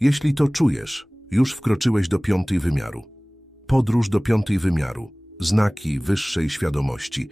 Jeśli to czujesz, już wkroczyłeś do piątej wymiaru. Podróż do piątej wymiaru. Znaki wyższej świadomości.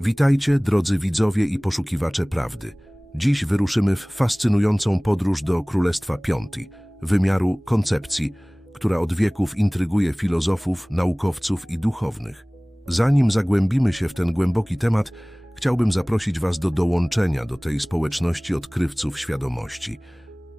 Witajcie, drodzy widzowie i poszukiwacze prawdy. Dziś wyruszymy w fascynującą podróż do Królestwa Piątej, wymiaru koncepcji, która od wieków intryguje filozofów, naukowców i duchownych. Zanim zagłębimy się w ten głęboki temat, chciałbym zaprosić Was do dołączenia do tej społeczności odkrywców świadomości.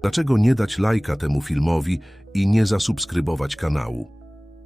Dlaczego nie dać lajka temu filmowi i nie zasubskrybować kanału?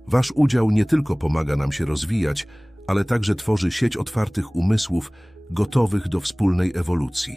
Wasz udział nie tylko pomaga nam się rozwijać, ale także tworzy sieć otwartych umysłów gotowych do wspólnej ewolucji.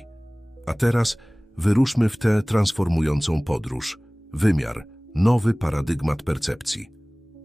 A teraz wyruszmy w tę transformującą podróż. Wymiar, nowy paradygmat percepcji.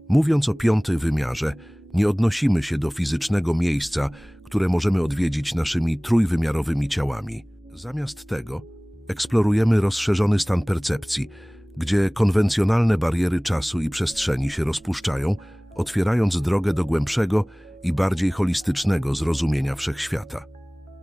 Mówiąc o piątym wymiarze, nie odnosimy się do fizycznego miejsca, które możemy odwiedzić naszymi trójwymiarowymi ciałami. Zamiast tego eksplorujemy rozszerzony stan percepcji, gdzie konwencjonalne bariery czasu i przestrzeni się rozpuszczają, otwierając drogę do głębszego i bardziej holistycznego zrozumienia wszechświata.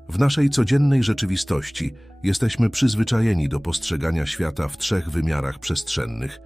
W naszej codziennej rzeczywistości jesteśmy przyzwyczajeni do postrzegania świata w trzech wymiarach przestrzennych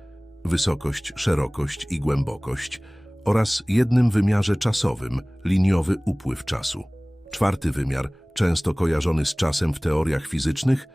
wysokość, szerokość i głębokość oraz jednym wymiarze czasowym liniowy upływ czasu. Czwarty wymiar, często kojarzony z czasem w teoriach fizycznych,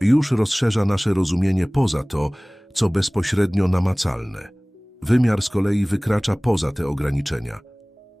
już rozszerza nasze rozumienie poza to, co bezpośrednio namacalne. Wymiar z kolei wykracza poza te ograniczenia.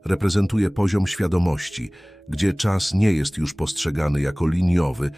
Reprezentuje poziom świadomości, gdzie czas nie jest już postrzegany jako liniowy,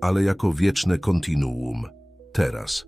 ale jako wieczne kontinuum. Teraz.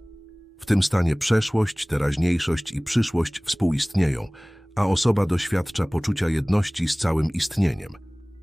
W tym stanie przeszłość, teraźniejszość i przyszłość współistnieją, a osoba doświadcza poczucia jedności z całym istnieniem.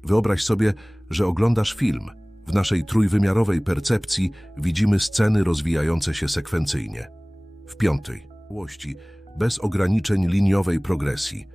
Wyobraź sobie, że oglądasz film. W naszej trójwymiarowej percepcji widzimy sceny rozwijające się sekwencyjnie. W piątej łości, bez ograniczeń liniowej progresji.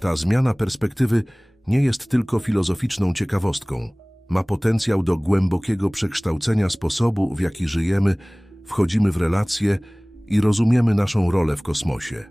Ta zmiana perspektywy nie jest tylko filozoficzną ciekawostką. Ma potencjał do głębokiego przekształcenia sposobu, w jaki żyjemy, wchodzimy w relacje i rozumiemy naszą rolę w kosmosie.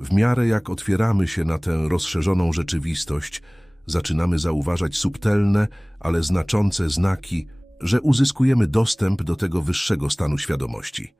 W miarę jak otwieramy się na tę rozszerzoną rzeczywistość, zaczynamy zauważać subtelne, ale znaczące znaki, że uzyskujemy dostęp do tego wyższego stanu świadomości.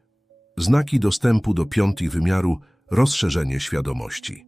Znaki dostępu do piątej wymiaru rozszerzenie świadomości.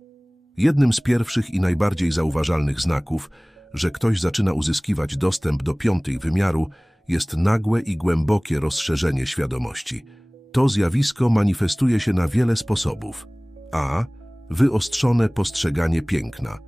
Jednym z pierwszych i najbardziej zauważalnych znaków, że ktoś zaczyna uzyskiwać dostęp do piątej wymiaru, jest nagłe i głębokie rozszerzenie świadomości. To zjawisko manifestuje się na wiele sposobów. A. Wyostrzone postrzeganie piękna.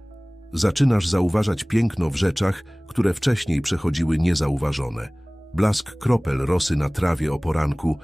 Zaczynasz zauważać piękno w rzeczach, które wcześniej przechodziły niezauważone. Blask kropel rosy na trawie o poranku,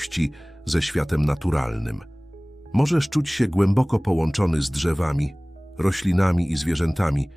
ści ze światem naturalnym. Możesz czuć się głęboko połączony z drzewami, roślinami i zwierzętami,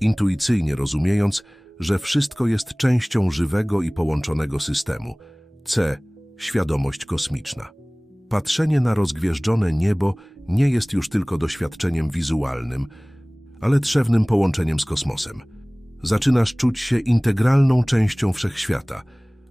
intuicyjnie rozumiejąc, że wszystko jest częścią żywego i połączonego systemu. C. Świadomość kosmiczna. Patrzenie na rozgwieżdżone niebo nie jest już tylko doświadczeniem wizualnym, ale trzewnym połączeniem z kosmosem. Zaczynasz czuć się integralną częścią wszechświata,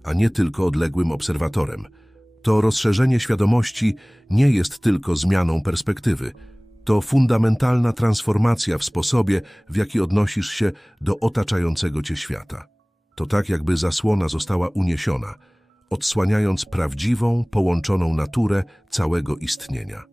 a nie tylko odległym obserwatorem. To rozszerzenie świadomości nie jest tylko zmianą perspektywy. To fundamentalna transformacja w sposobie, w jaki odnosisz się do otaczającego cię świata. To tak, jakby zasłona została uniesiona, odsłaniając prawdziwą, połączoną naturę całego istnienia.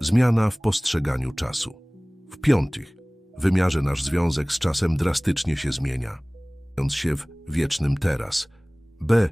Zmiana w postrzeganiu czasu. W piątych wymiarze nasz związek z czasem drastycznie się zmienia, stając się w wiecznym teraz. B.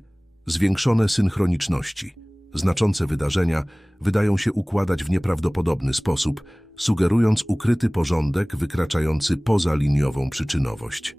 Zwiększone synchroniczności. Znaczące wydarzenia wydają się układać w nieprawdopodobny sposób, sugerując ukryty porządek wykraczający poza liniową przyczynowość.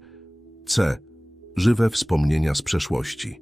C. Żywe wspomnienia z przeszłości.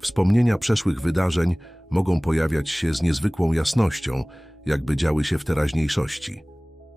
Wspomnienia przeszłych wydarzeń mogą pojawiać się z niezwykłą jasnością, jakby działy się w teraźniejszości.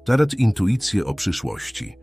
Teret intuicje o przyszłości.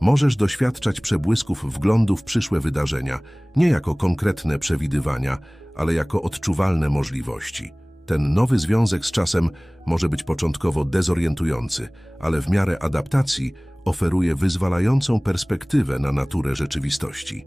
Możesz doświadczać przebłysków wglądu w przyszłe wydarzenia, nie jako konkretne przewidywania, ale jako odczuwalne możliwości. Ten nowy związek z czasem może być początkowo dezorientujący, ale w miarę adaptacji oferuje wyzwalającą perspektywę na naturę rzeczywistości.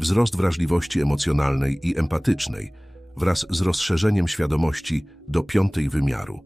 Wzrost wrażliwości emocjonalnej i empatycznej wraz z rozszerzeniem świadomości do piątej wymiaru.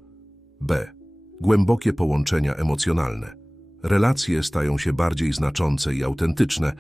B. Głębokie połączenia emocjonalne. Relacje stają się bardziej znaczące i autentyczne,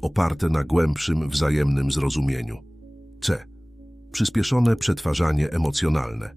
oparte na głębszym wzajemnym zrozumieniu. C. Przyspieszone przetwarzanie emocjonalne.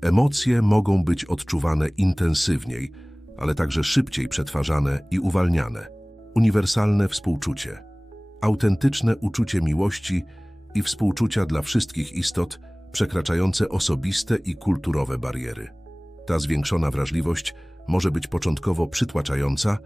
Emocje mogą być odczuwane intensywniej, ale także szybciej przetwarzane i uwalniane. Uniwersalne współczucie. Autentyczne uczucie miłości i współczucia dla wszystkich istot, przekraczające osobiste i kulturowe bariery. Ta zwiększona wrażliwość może być początkowo przytłaczająca,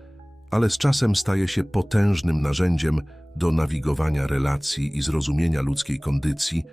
ale z czasem staje się potężnym narzędziem do nawigowania relacji i zrozumienia ludzkiej kondycji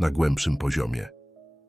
na głębszym poziomie.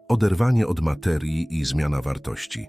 Oderwanie od materii i zmiana wartości.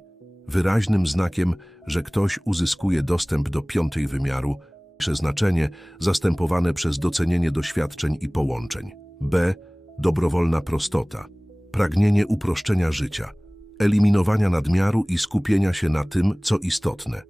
Wyraźnym znakiem, że ktoś uzyskuje dostęp do piątej wymiaru, przeznaczenie zastępowane przez docenienie doświadczeń i połączeń. B. Dobrowolna prostota. Pragnienie uproszczenia życia. Eliminowania nadmiaru i skupienia się na tym, co istotne.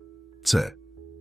C.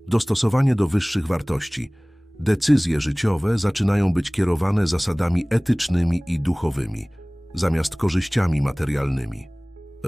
Dostosowanie do wyższych wartości. Decyzje życiowe zaczynają być kierowane zasadami etycznymi i duchowymi, zamiast korzyściami materialnymi.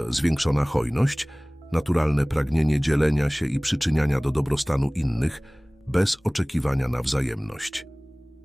E, Zwiększona hojność, naturalne pragnienie dzielenia się i przyczyniania do dobrostanu innych, bez oczekiwania na wzajemność.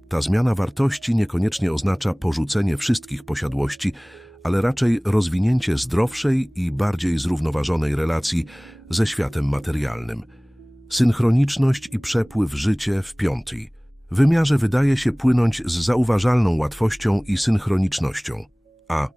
Ta zmiana wartości niekoniecznie oznacza porzucenie wszystkich posiadłości, ale raczej rozwinięcie zdrowszej i bardziej zrównoważonej relacji ze światem materialnym. Synchroniczność i przepływ życie w piątej. Wymiarze wydaje się płynąć z zauważalną łatwością i synchronicznością. A.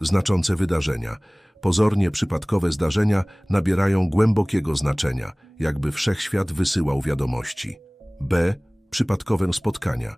Znaczące wydarzenia. Pozornie przypadkowe zdarzenia nabierają głębokiego znaczenia, jakby wszechświat wysyłał wiadomości. B. Przypadkowe spotkania.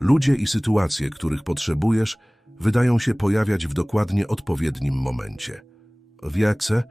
Ludzie i sytuacje, których potrzebujesz, wydają się pojawiać w dokładnie odpowiednim momencie. Wiece,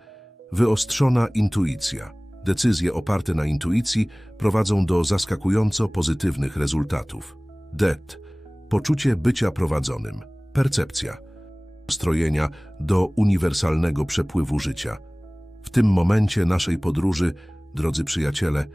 wyostrzona intuicja. Decyzje oparte na intuicji prowadzą do zaskakująco pozytywnych rezultatów. Det. Poczucie bycia prowadzonym. Percepcja. Strojenia do uniwersalnego przepływu życia. W tym momencie naszej podróży, drodzy przyjaciele,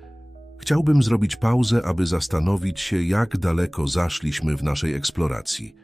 chciałbym zrobić pauzę, aby zastanowić się, jak daleko zaszliśmy w naszej eksploracji.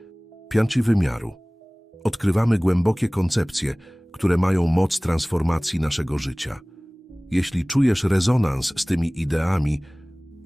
Piąty wymiaru. Odkrywamy głębokie koncepcje, które mają moc transformacji naszego życia. Jeśli czujesz rezonans z tymi ideami,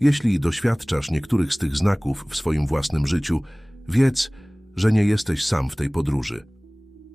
jeśli doświadczasz niektórych z tych znaków w swoim własnym życiu, wiedz, że nie jesteś sam w tej podróży.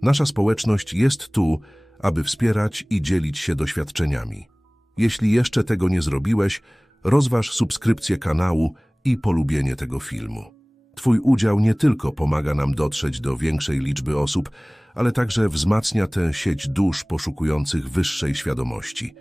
Nasza społeczność jest tu, aby wspierać i dzielić się doświadczeniami. Jeśli jeszcze tego nie zrobiłeś, rozważ subskrypcję kanału i polubienie tego filmu. Twój udział nie tylko pomaga nam dotrzeć do większej liczby osób, ale także wzmacnia tę sieć dusz poszukujących wyższej świadomości.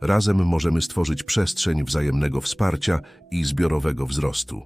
Razem możemy stworzyć przestrzeń wzajemnego wsparcia i zbiorowego wzrostu.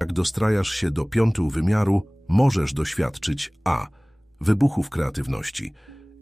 Jak dostrajasz się do piątego wymiaru, możesz doświadczyć a. wybuchów kreatywności.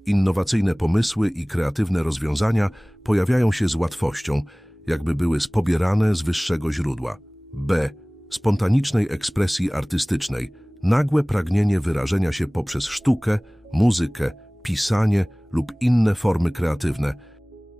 Innowacyjne pomysły i kreatywne rozwiązania pojawiają się z łatwością, jakby były spobierane z wyższego źródła. b. spontanicznej ekspresji artystycznej. Nagłe pragnienie wyrażenia się poprzez sztukę, muzykę, pisanie lub inne formy kreatywne,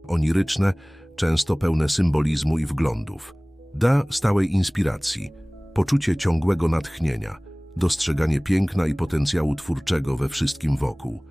oniryczne, często pełne symbolizmu i wglądów. Da stałej inspiracji, poczucie ciągłego natchnienia, dostrzeganie piękna i potencjału twórczego we wszystkim wokół.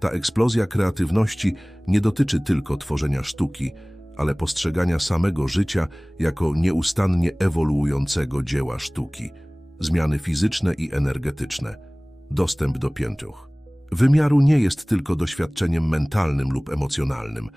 Ta eksplozja kreatywności nie dotyczy tylko tworzenia sztuki, ale postrzegania samego życia jako nieustannie ewoluującego dzieła sztuki, zmiany fizyczne i energetyczne, dostęp do piętuch. Wymiaru nie jest tylko doświadczeniem mentalnym lub emocjonalnym,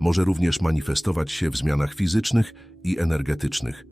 może również manifestować się w zmianach fizycznych i energetycznych.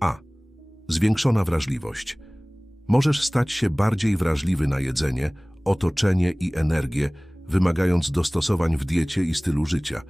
A. Zwiększona wrażliwość. Możesz stać się bardziej wrażliwy na jedzenie, otoczenie i energię, wymagając dostosowań w diecie i stylu życia.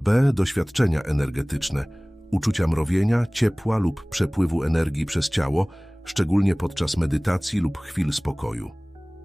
B. Doświadczenia energetyczne. Uczucia mrowienia, ciepła lub przepływu energii przez ciało, szczególnie podczas medytacji lub chwil spokoju.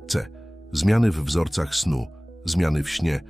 C. Zmiany w wzorcach snu, zmiany w śnie.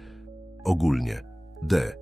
Ogólnie. D.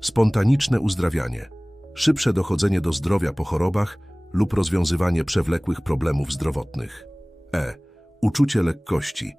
Spontaniczne uzdrawianie. Szybsze dochodzenie do zdrowia po chorobach lub rozwiązywanie przewlekłych problemów zdrowotnych. E. Uczucie lekkości.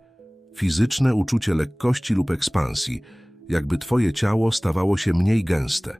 Fizyczne uczucie lekkości lub ekspansji, jakby twoje ciało stawało się mniej gęste.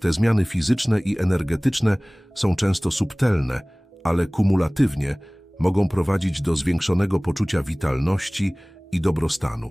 Te zmiany fizyczne i energetyczne są często subtelne, ale kumulatywnie mogą prowadzić do zwiększonego poczucia witalności i dobrostanu.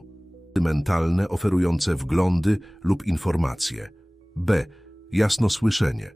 Mentalne oferujące wglądy lub informacje. B. Jasno słyszenie.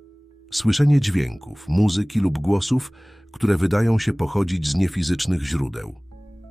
Słyszenie dźwięków, muzyki lub głosów, które wydają się pochodzić z niefizycznych źródeł.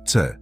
C.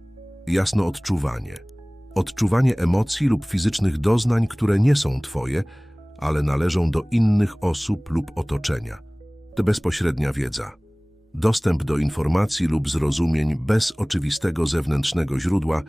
Jasno odczuwanie. Odczuwanie emocji lub fizycznych doznań, które nie są Twoje, ale należą do innych osób lub otoczenia. To bezpośrednia wiedza. Dostęp do informacji lub zrozumień bez oczywistego zewnętrznego źródła,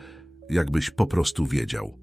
jakbyś po prostu wiedział.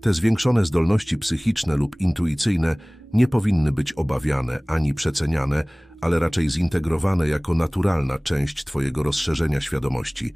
Te zwiększone zdolności psychiczne lub intuicyjne nie powinny być obawiane ani przeceniane, ale raczej zintegrowane jako naturalna część Twojego rozszerzenia świadomości.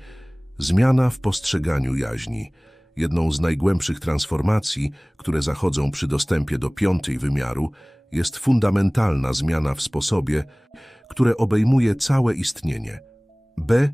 Zmiana w postrzeganiu jaźni. Jedną z najgłębszych transformacji, które zachodzą przy dostępie do piątej wymiaru, jest fundamentalna zmiana w sposobie, które obejmuje całe istnienie. B.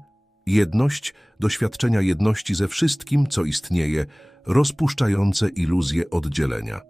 Jedność, doświadczenia jedności ze wszystkim, co istnieje, rozpuszczające iluzję oddzielenia.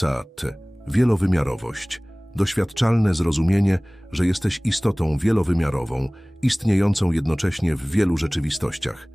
CAT. Wielowymiarowość. Doświadczalne zrozumienie, że jesteś istotą wielowymiarową, istniejącą jednocześnie w wielu rzeczywistościach.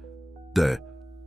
D.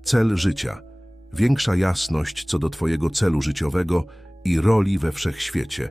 Cel życia. Większa jasność co do Twojego celu życiowego i roli we wszechświecie.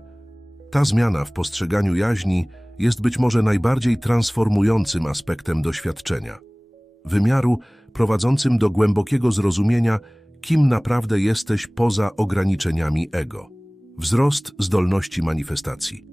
Ta zmiana w postrzeganiu jaźni jest być może najbardziej transformującym aspektem doświadczenia. Wymiaru prowadzącym do głębokiego zrozumienia, kim naprawdę jesteś poza ograniczeniami ego. Wzrost zdolności manifestacji.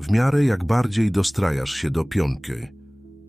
W miarę jak bardziej dostrajasz się do piątki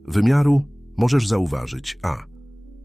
wymiaru, możesz zauważyć a.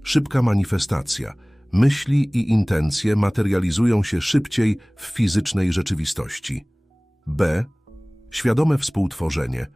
Szybka manifestacja. Myśli i intencje materializują się szybciej w fizycznej rzeczywistości. b. Świadome współtworzenie.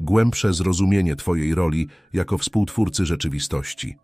Głębsze zrozumienie Twojej roli jako współtwórcy rzeczywistości.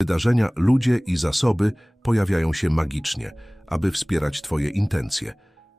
Wydarzenia, ludzie i zasoby pojawiają się magicznie, aby wspierać Twoje intencje.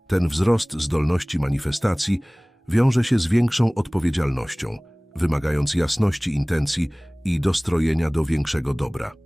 Ten wzrost zdolności manifestacji wiąże się z większą odpowiedzialnością, wymagając jasności intencji i dostrojenia do większego dobra.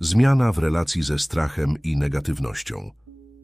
Zmiana w relacji ze strachem i negatywnością.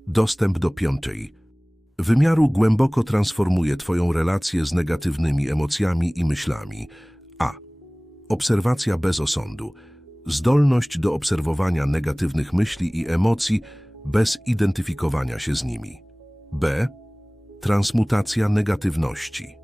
Dostęp do piątej. Wymiaru głęboko transformuje Twoją relację z negatywnymi emocjami i myślami. A. Obserwacja bez osądu. Zdolność do obserwowania negatywnych myśli i emocji bez identyfikowania się z nimi. B. Transmutacja negatywności.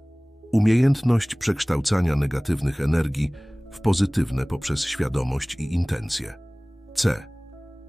Umiejętność przekształcania negatywnych energii w pozytywne poprzez świadomość i intencje. C.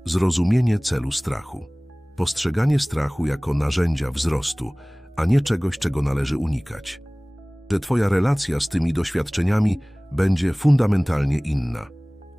Zrozumienie celu strachu. Postrzeganie strachu jako narzędzia wzrostu, a nie czegoś, czego należy unikać. Że Twoja relacja z tymi doświadczeniami będzie fundamentalnie inna.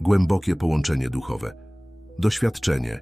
Głębokie połączenie duchowe. Doświadczenie.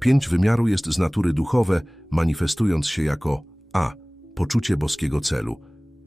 Pięć wymiaru jest z natury duchowe, manifestując się jako a. Poczucie boskiego celu.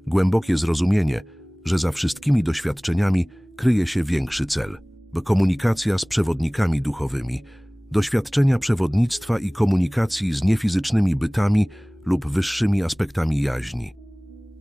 Głębokie zrozumienie, że za wszystkimi doświadczeniami kryje się większy cel. Komunikacja z przewodnikami duchowymi. Doświadczenia przewodnictwa i komunikacji z niefizycznymi bytami lub wyższymi aspektami jaźni.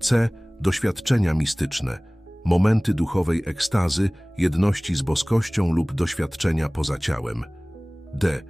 C. Doświadczenia mistyczne. Momenty duchowej ekstazy, jedności z boskością lub doświadczenia poza ciałem. D.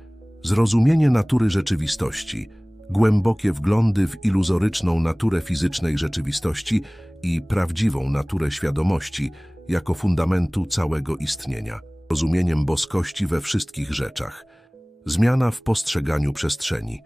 Zrozumienie natury rzeczywistości, głębokie wglądy w iluzoryczną naturę fizycznej rzeczywistości i prawdziwą naturę świadomości jako fundamentu całego istnienia. Rozumieniem boskości we wszystkich rzeczach. Zmiana w postrzeganiu przestrzeni.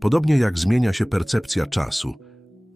Podobnie jak zmienia się percepcja czasu,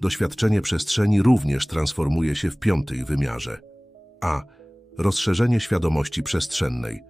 doświadczenie przestrzeni również transformuje się w piątej wymiarze. A. Rozszerzenie świadomości przestrzennej.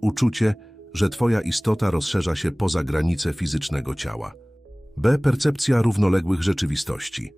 Uczucie, że Twoja istota rozszerza się poza granice fizycznego ciała. B. Percepcja równoległych rzeczywistości.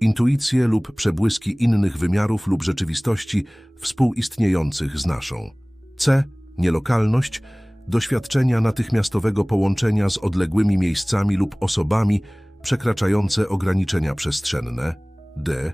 Intuicje lub przebłyski innych wymiarów lub rzeczywistości współistniejących z naszą. C. Nielokalność. Doświadczenia natychmiastowego połączenia z odległymi miejscami lub osobami przekraczające ograniczenia przestrzenne. D.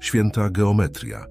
Święta geometria.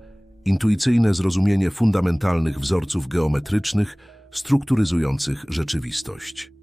Intuicyjne zrozumienie fundamentalnych wzorców geometrycznych strukturyzujących rzeczywistość.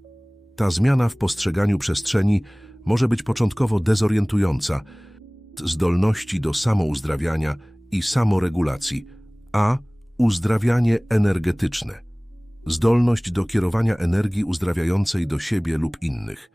Ta zmiana w postrzeganiu przestrzeni może być początkowo dezorientująca, zdolności do samouzdrawiania i samoregulacji, a uzdrawianie energetyczne, zdolność do kierowania energii uzdrawiającej do siebie lub innych.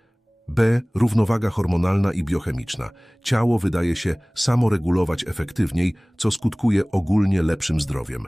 B. Równowaga hormonalna i biochemiczna. Ciało wydaje się samoregulować efektywniej, co skutkuje ogólnie lepszym zdrowiem.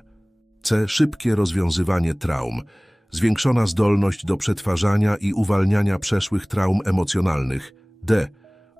C. Szybkie rozwiązywanie traum. Zwiększona zdolność do przetwarzania i uwalniania przeszłych traum emocjonalnych. D.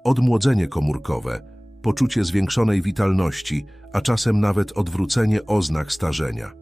Odmłodzenie komórkowe. Poczucie zwiększonej witalności, a czasem nawet odwrócenie oznak starzenia.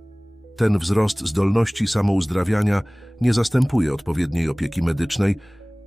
Ten wzrost zdolności samouzdrawiania nie zastępuje odpowiedniej opieki medycznej,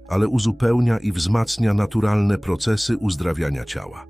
ale uzupełnia i wzmacnia naturalne procesy uzdrawiania ciała.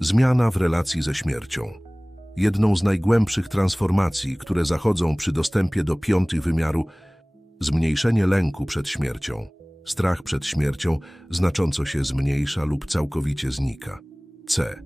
Zmiana w relacji ze śmiercią. Jedną z najgłębszych transformacji, które zachodzą przy dostępie do piątych wymiaru, zmniejszenie lęku przed śmiercią. Strach przed śmiercią znacząco się zmniejsza lub całkowicie znika. C.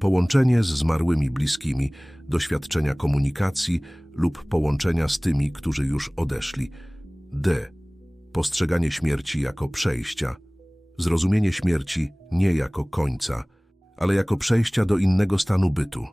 Połączenie z zmarłymi bliskimi, doświadczenia komunikacji lub połączenia z tymi, którzy już odeszli. D. Postrzeganie śmierci jako przejścia. Zrozumienie śmierci nie jako końca, ale jako przejścia do innego stanu bytu.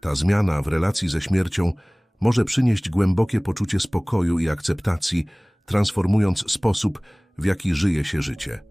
Ta zmiana w relacji ze śmiercią może przynieść głębokie poczucie spokoju i akceptacji, transformując sposób, w jaki żyje się życie.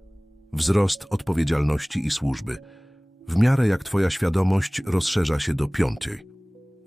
Wzrost odpowiedzialności i służby. W miarę jak Twoja świadomość rozszerza się do piątej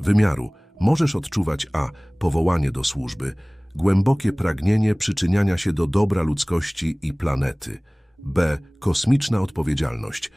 wymiaru, możesz odczuwać a. powołanie do służby, głębokie pragnienie przyczyniania się do dobra ludzkości i planety, b. kosmiczna odpowiedzialność,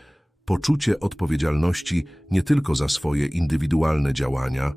poczucie odpowiedzialności nie tylko za swoje indywidualne działania,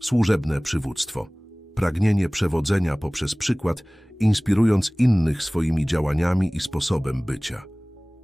służebne przywództwo, pragnienie przewodzenia poprzez przykład, inspirując innych swoimi działaniami i sposobem bycia.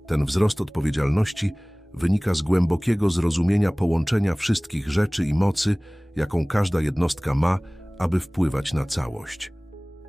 Ten wzrost odpowiedzialności wynika z głębokiego zrozumienia połączenia wszystkich rzeczy i mocy, jaką każda jednostka ma, aby wpływać na całość.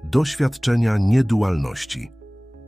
Doświadczenia niedualności.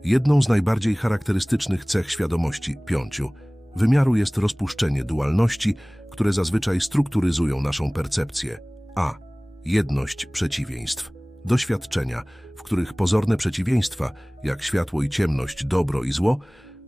Jedną z najbardziej charakterystycznych cech świadomości piąciu wymiaru jest rozpuszczenie dualności, które zazwyczaj strukturyzują naszą percepcję. A. Jedność przeciwieństw. Doświadczenia, w których pozorne przeciwieństwa, jak światło i ciemność, dobro i zło,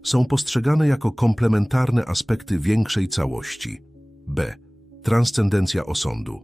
są postrzegane jako komplementarne aspekty większej całości. B. Transcendencja osądu.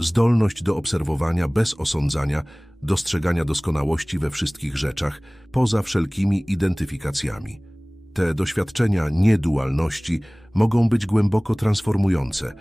Zdolność do obserwowania bez osądzania, dostrzegania doskonałości we wszystkich rzeczach, poza wszelkimi identyfikacjami. Te doświadczenia niedualności mogą być głęboko transformujące,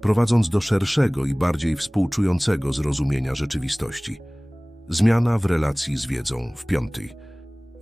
prowadząc do szerszego i bardziej współczującego zrozumienia rzeczywistości. Zmiana w relacji z wiedzą w piątej.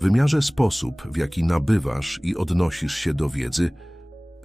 Wymiarze sposób, w jaki nabywasz i odnosisz się do wiedzy,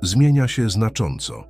zmienia się znacząco,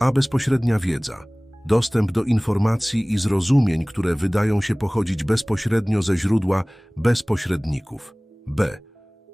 a bezpośrednia wiedza, dostęp do informacji i zrozumień, które wydają się pochodzić bezpośrednio ze źródła bez pośredników. B.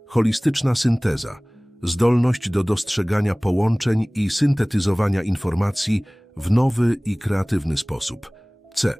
Holistyczna synteza, zdolność do dostrzegania połączeń i syntetyzowania informacji w nowy i kreatywny sposób. C.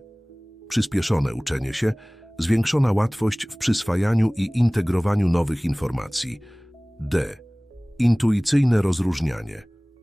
Przyspieszone uczenie się, zwiększona łatwość w przyswajaniu i integrowaniu nowych informacji. D. Intuicyjne rozróżnianie.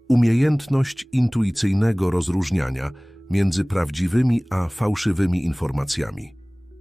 Umiejętność intuicyjnego rozróżniania między prawdziwymi a fałszywymi informacjami.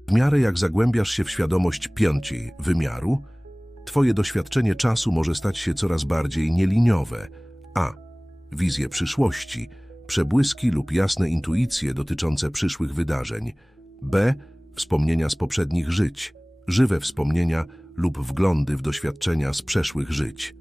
W miarę jak zagłębiasz się w świadomość piąciej wymiaru, Twoje doświadczenie czasu może stać się coraz bardziej nieliniowe, a wizje przyszłości, przebłyski lub jasne intuicje dotyczące przyszłych wydarzeń, b wspomnienia z poprzednich żyć, żywe wspomnienia lub wglądy w doświadczenia z przeszłych żyć.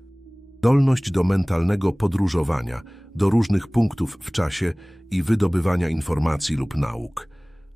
Dolność do mentalnego podróżowania, do różnych punktów w czasie i wydobywania informacji lub nauk.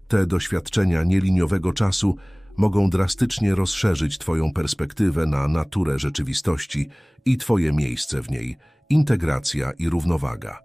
Te doświadczenia nieliniowego czasu mogą drastycznie rozszerzyć Twoją perspektywę na naturę rzeczywistości i Twoje miejsce w niej, integracja i równowaga.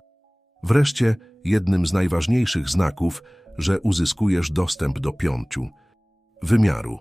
Wreszcie, jednym z najważniejszych znaków, że uzyskujesz dostęp do piąciu wymiaru,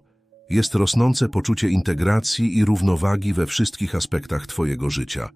jest rosnące poczucie integracji i równowagi we wszystkich aspektach Twojego życia,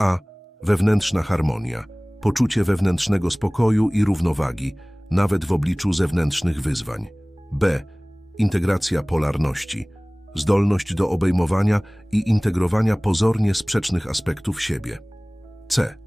a wewnętrzna harmonia, poczucie wewnętrznego spokoju i równowagi, nawet w obliczu zewnętrznych wyzwań. B integracja polarności, zdolność do obejmowania i integrowania pozornie sprzecznych aspektów siebie. C.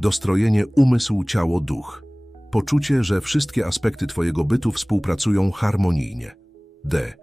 Dostrojenie umysł-ciało-duch. Poczucie, że wszystkie aspekty Twojego bytu współpracują harmonijnie. D.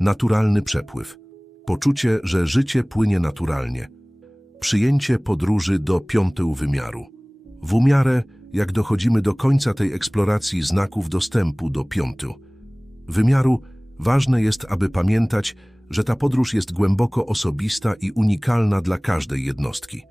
Naturalny przepływ. Poczucie, że życie płynie naturalnie. Przyjęcie podróży do piąteł wymiaru. W umiarę, jak dochodzimy do końca tej eksploracji znaków dostępu do piąteł wymiaru, Ważne jest, aby pamiętać, że ta podróż jest głęboko osobista i unikalna dla każdej jednostki.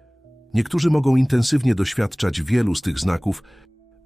Niektórzy mogą intensywnie doświadczać wielu z tych znaków,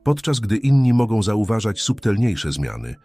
podczas gdy inni mogą zauważać subtelniejsze zmiany.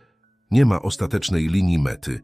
Nie ma ostatecznej linii mety.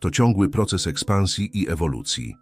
To ciągły proces ekspansji i ewolucji.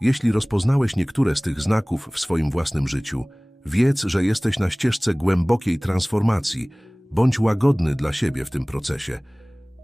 Jeśli rozpoznałeś niektóre z tych znaków w swoim własnym życiu, wiedz, że jesteś na ścieżce głębokiej transformacji. Bądź łagodny dla siebie w tym procesie.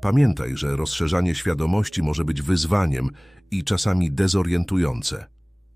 Pamiętaj, że rozszerzanie świadomości może być wyzwaniem i czasami dezorientujące.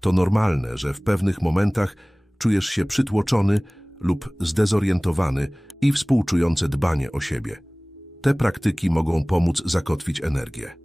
To normalne, że w pewnych momentach czujesz się przytłoczony lub zdezorientowany i współczujące dbanie o siebie. Te praktyki mogą pomóc zakotwić energię.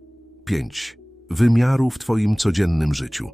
5. Wymiaru w Twoim codziennym życiu.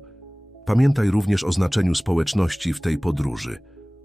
Pamiętaj również o znaczeniu społeczności w tej podróży.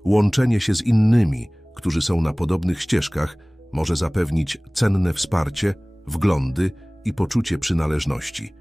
Łączenie się z innymi, którzy są na podobnych ścieżkach, może zapewnić cenne wsparcie, wglądy i poczucie przynależności.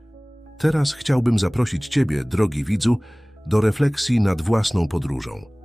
Teraz chciałbym zaprosić Ciebie, drogi widzu, do refleksji nad własną podróżą.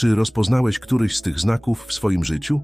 Czy rozpoznałeś któryś z tych znaków w swoim życiu?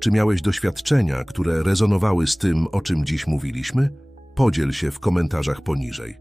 Czy miałeś doświadczenia, które rezonowały z tym, o czym dziś mówiliśmy? Podziel się w komentarzach poniżej.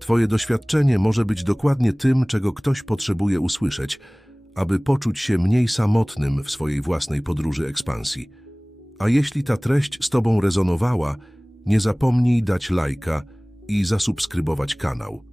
Twoje doświadczenie może być dokładnie tym, czego ktoś potrzebuje usłyszeć, aby poczuć się mniej samotnym w swojej własnej podróży ekspansji. A jeśli ta treść z Tobą rezonowała, nie zapomnij dać lajka i zasubskrybować kanał.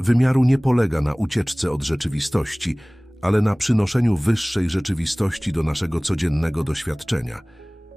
Wymiaru nie polega na ucieczce od rzeczywistości, ale na przynoszeniu wyższej rzeczywistości do naszego codziennego doświadczenia.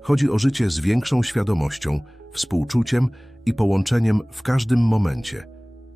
Chodzi o życie z większą świadomością, współczuciem i połączeniem w każdym momencie.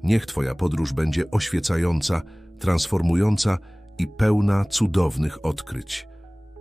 Niech Twoja podróż będzie oświecająca, transformująca i pełna cudownych odkryć.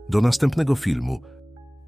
Do następnego filmu.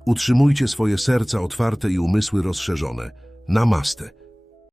Utrzymujcie swoje serca otwarte i umysły rozszerzone. Namaste.